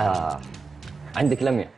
آه عندك لميا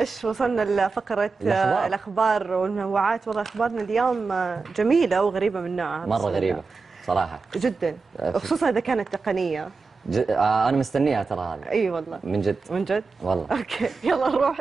إيش وصلنا لفقرة الأخبار. الأخبار, والمنوعات والله أخبارنا اليوم آه، جميلة وغريبة من نوعها مرة. غريبة صراحة. جدا. آه، خصوصا إذا كانت تقنية. ج... آه أنا مستنيها ترى هذه. أي والله. من جد. من جد؟ والله. أوكي. يلا نروح.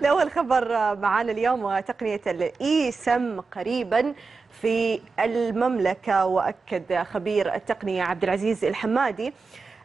لاول خبر معانا اليوم وتقنيه الإي سم قريبا في المملكة وأكد خبير التقنية عبد العزيز الحمادي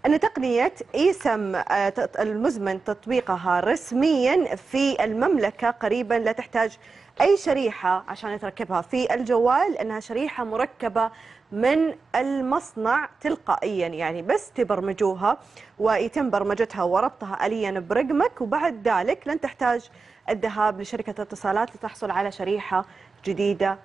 أن تقنية اي سم آه، المزمن تطبيقها رسميا في المملكة قريبا لا تحتاج أي شريحة عشان تركبها في الجوال لانها شريحة مركبة من المصنع تلقائيا يعني بس تبرمجوها ويتم برمجتها وربطها آليا برقمك وبعد ذلك لن تحتاج الذهاب لشركة اتصالات لتحصل على شريحة جديدة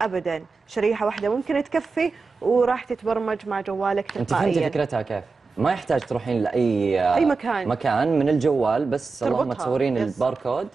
أبدا. شريحة واحدة ممكن تكفي وراح تتبرمج مع جوالك أنت فهمتي تلقائيا. فكرتها كيف؟ ما يحتاج تروحين آه، أي مكان. مكان من الجوال بس اللهم. تصورين. الباركود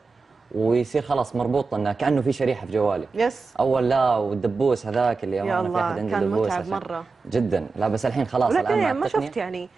ويصير خلاص مربوط انه كأنه في شريحة في جوالي yes أول لا والدبوس هذاك اللي يا أمانة في احد عنده كان دبوس متعب عشان- مرة. جدا لا بس الحين خلاص الآن ما شفت يعني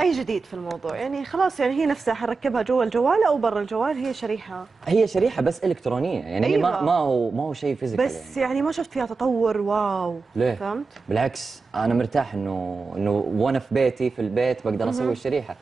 أي جديد في الموضوع يعني خلاص يعني هي نفسها حنركبها جوا الجوال أو برا الجوال هي شريحة هي شريحة بس إلكترونية يعني هي ما أيوة. ما هو ما هو شيء physical بس يعني. يعني ما شفت فيها تطور واو ليه؟ فهمت؟ بالعكس أنا مرتاح انه إنه وأنا في بيتي في البيت بقدر أسوي الشريحة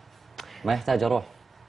ما يحتاج أروح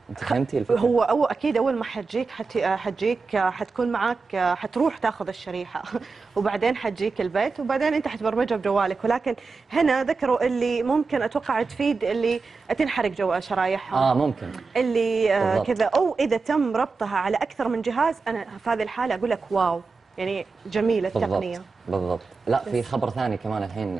انت فهمتي الفكرة؟ هو أو أكيد أول ما حتجيك حت... حتجيك حتكون معاك حتروح تاخذ الشريحة. وبعدين حتجيك البيت وبعدين أنت حتبرمجها بجوالك. ولكن هنا ذكروا اللي ممكن أتوقع تفيد اللي تنحرق جو شرايحهم آه ممكن. اللي آه، بالضبط. كذا. أو إذا تم ربطها على أكثر من جهاز أنا في هذه الحالة أقول لك واو. يعني جميلة التقنية. بالضبط. بالضبط لا في خبر ثاني كمان الحين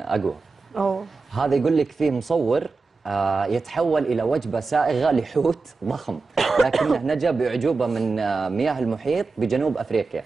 أقوى. أوه. هذا يقول لك فيه مصور يتحول إلى وجبة سائغة لحوت ضخم. لكنه نجا بأعجوبة من آه، مياه المحيط بجنوب أفريقيا.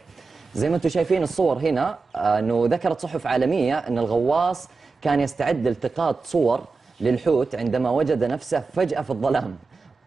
زي ما أنتم شايفين الصور هنا آه، إنه ذكرت صحف عالمية إن الغواص كان يستعد لالتقاط صور للحوت عندما وجد نفسه فجأة في الظلام.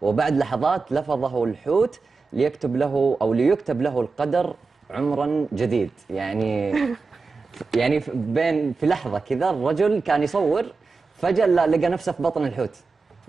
وبعد لحظات لفظه الحوت ليكتب له أو ليكتب له القدر عمرا جديد. يعني يعني بين في لحظة كذا الرجل كان يصور فجأة لا- لقى نفسه في بطن الحوت.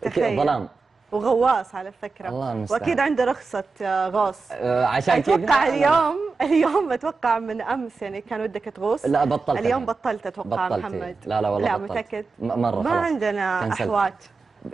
كذا. ظلام. وغواص على فكرة. الله المستعان. وأكيد عنده رخصة آه، غوص. آه، عشان كذا. أتوقع اليوم اليوم أتوقع من أمس يعني كان ودك تغوص. لا بطلت اليوم. بطلت أتوقع بطلت. محمد. لا لا والله لا بطلت. متأكد. م- مرة ما خلاص. عندنا كنسلت. أحوات.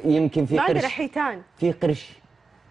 يمكن في ما عندنا قرش. حيتان. في قرش.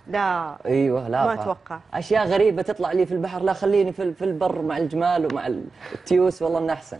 لا. أيوه لا ما أتوقع. أشياء غريبة تطلع لي في البحر. لا خليني في البر مع الجمال ومع التيوس. والله إنه أحسن.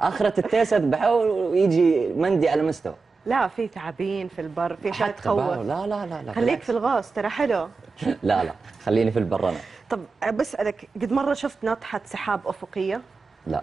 آخرة التيس اذبحه ويجي مندي على مستوى. لا في تعابين في البر في بحر. تخوف لا لا لا لا خليك. في الغاص ترى حلو. لا لا خليني في البر أنا. طب بسألك قد مرة شفت ناطحة سحاب أفقية؟ لا.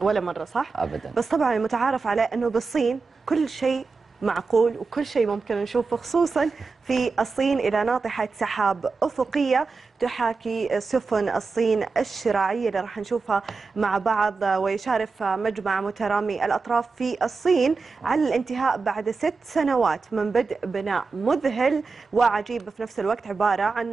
ولا مرة صح؟ ابدا. بس طبعا المتعارف عليه إنه بالصين كل شيء معقول وكل شيء ممكن نشوفه خصوصا في الصين إلى ناطحة سحاب أفقية تحاكي سفن الصين الشراعيه اللي راح نشوفها مع بعض ويشارف مجمع مترامي الأطراف في الصين على الانتهاء بعد ست سنوات من بدء بناء مذهل وعجيب في نفس الوقت عبارة عن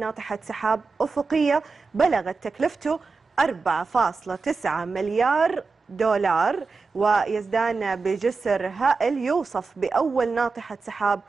ناطحة سحاب أفقية بلغت تكلفته 4.9 مليار دولار ويزدان بجسر هائل يوصف بأول ناطحة سحاب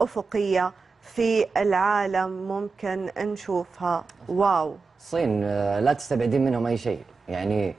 أفقية في العالم. ممكن نشوفها. wow. الصين آه، لا تستبعدين منهم أي شيء. يعني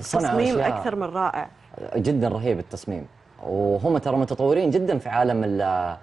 تصميم أكثر من رائع. جدا رهيب التصميم. وهم ترى متطورين جدا في عالم ال-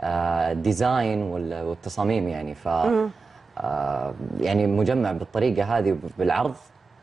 آه، ال design وال- والتصاميم يعني. ف آه، يعني مجمع بالطريقة هذه بالعرض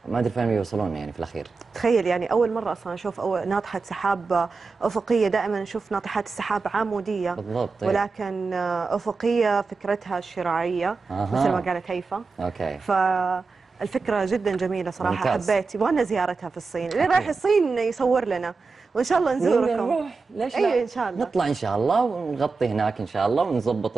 ما أدري فين يوصلون يعني في الأخير. تخيل يعني أول مرة أصلا أشوف أول ناطحة سحاب أفقية دائما نشوف ناطحات السحاب عمودية. بالضبط أيوة. ولكن أفقية فكرتها شراعية أها. مثل ما قالت هيفا أوكي. فالفكرة جدا جميلة صراحة ممتاز. حبيت. لنا زيارتها في الصين. اللي رايح الصين يصور لنا. وإن شاء الله نزوركم. نروح؟ ليش أيوة لا؟ إن شاء الله. نطلع إن شاء الله ونغطي هناك إن شاء الله ونظبط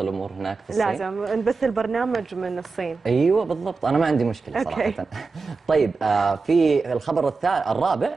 الأمور هناك في الصين. لازم نبث البرنامج من الصين. أيوه بالضبط. أنا ما عندي مشكلة okay. صراحة. طيب آه في الخبر الثالث الرابع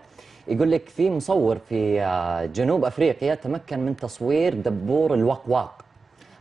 يقول لك في مصور في آه جنوب أفريقيا تمكن من تصوير دبور الوقواق.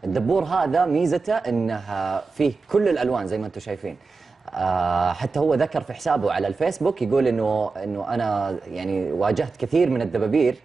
الدبور هذا ميزته إنه آه، فيه كل الألوان زي ما أنتم شايفين. حتى هو ذكر في حسابه على الفيسبوك يقول انه إنه أنا يعني واجهت كثير من الدبابير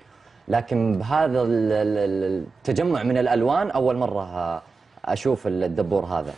لكن بهذا ال- ال- ال- التجمع من الألوان أول مرة آه، أشوف الدبور هذا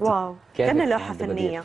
واو لوحة الدبابير؟ فنية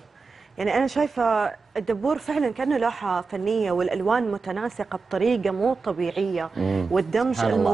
يعني أنا شايفة الدبور فعلا كأنه لوحة فنية والألوان متناسقة بطريقة مو طبيعية مم. والدمج سبحان الله.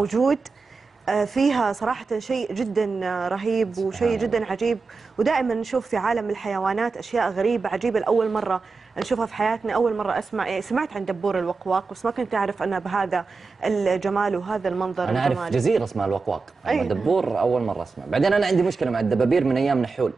آه، فيها صراحة شيء جدا آه، رهيب وشيء. جدا عجيب ودائما نشوف في عالم الحيوانات أشياء غريبة عجيبة لأول مرة نشوفها في حياتنا أول مرة أسمع يعني سمعت عن دبور الوقواق بس ما كنت أعرف أنه بهذا الجمال وهذا المنظر أعرف الجمالي. جزيرة اسمها الوقواق أي. اما دبور أول مرة أسمع بعدين أنا عندي مشكلة مع الدبابير من أيام نحول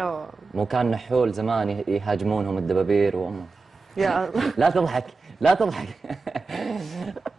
أوه. مو كان نحول زمان يه- يهاجمونهم الدبابير و... يا الله لا تضحك لا تضحك.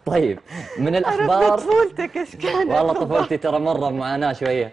طيب من الاخبار طفولتك إيش كانت والله طفولتي ترى مرة معاناة شوية.